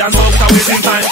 dance floor without wasting time.